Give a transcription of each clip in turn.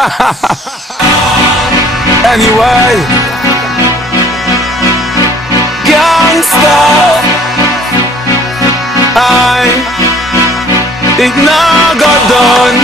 anyway, gangsta, I it now got done.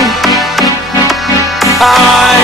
I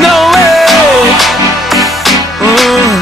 no way. Mm.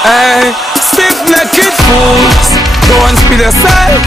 Hey, stiff necked fools, go and spill yourself.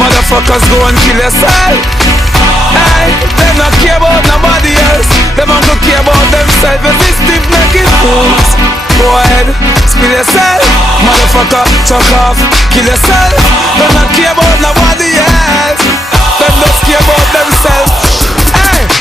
Motherfuckers go and kill yourself. Hey, go ahead, spill yourself. Motherfucker, chuck off, kill yourself. They not care about nobody else. Them just care about themselves.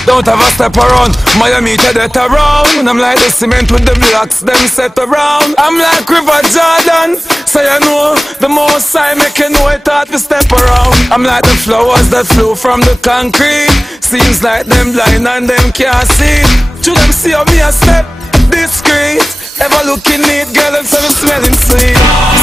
Don't have a step around. Miami to that around. I'm like the cement with the blocks, them set around. I'm like River Jordan. So you know, the most I make you know it hard to step around. I'm like the flowers that flow from the concrete. Seems like them blind and them can't see. To them see how me a step discreet. Ever looking neat, girl, and so smelling sweet.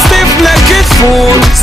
Stiff necked fools.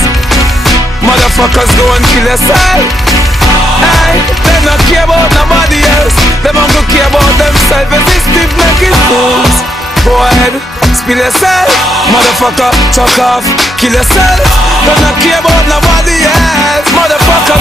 Motherfuckers go and kill yourself. Hey, they not care about nobody else. Them not care about themselves. It's stiff necked fools. Go ahead, spill yourself. Motherfucker, chuck off, kill yourself. They not care about nobody else. Motherfuckers,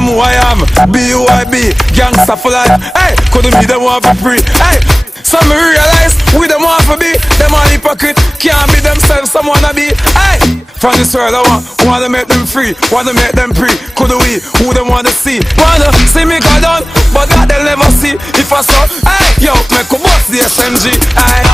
I'm who I am, B U I gangsta for life. Hey, couldn't be them one for free. Hey, some realize we them want for be. Them all hypocrite, can't be themselves. Some wanna be. Hey, from this world I want, wanna make them free, wanna make them free. Could we, who them wanna see? Wanna see me go down, but that they'll never see. If I saw, hey, yo, make a bust the SMG. Hey,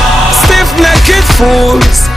stiff necked fools,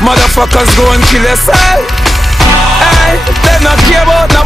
motherfuckers go and kill yourself. Hey, they not care about else.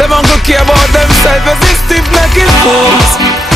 Them not go care about themselves. If it's stiff necked fools,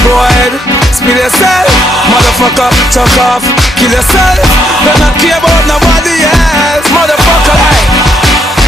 go ahead, spill yourself. Motherfucker, chuck off, kill yourself. They not care about nobody else. Motherfucker, hey.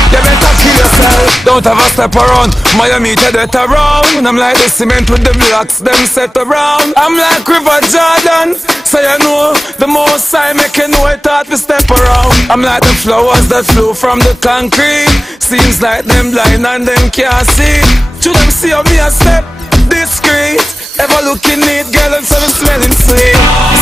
You better kill yourself. Don't have a step around. Miami to that around. I'm like the cement with the blocks, them set around. I'm like River Jordan. So you know, the most I make you know it hard to step around. I'm like the flowers that flow from the concrete. Seems like them blind and them can't see. To them see how me a step discreet. Ever looking neat, girl, and so smelling sweet.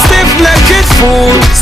Stiff necked fools.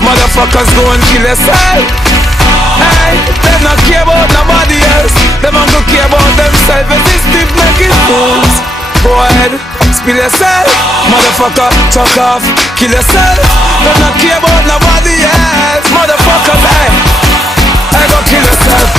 Motherfuckers go and kill yourself. Hey, they not care about nobody else. Them not go care about themselves. If it's stiff necked fools, go ahead, spill yourself. Motherfucker, chuck off, kill yourself. They not care about nobody else. Motherfuckers, hey, I go kill yourself.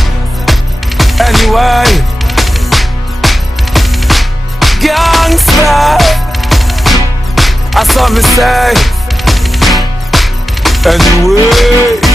Anyway, gangsta. I saw me say. Anyway.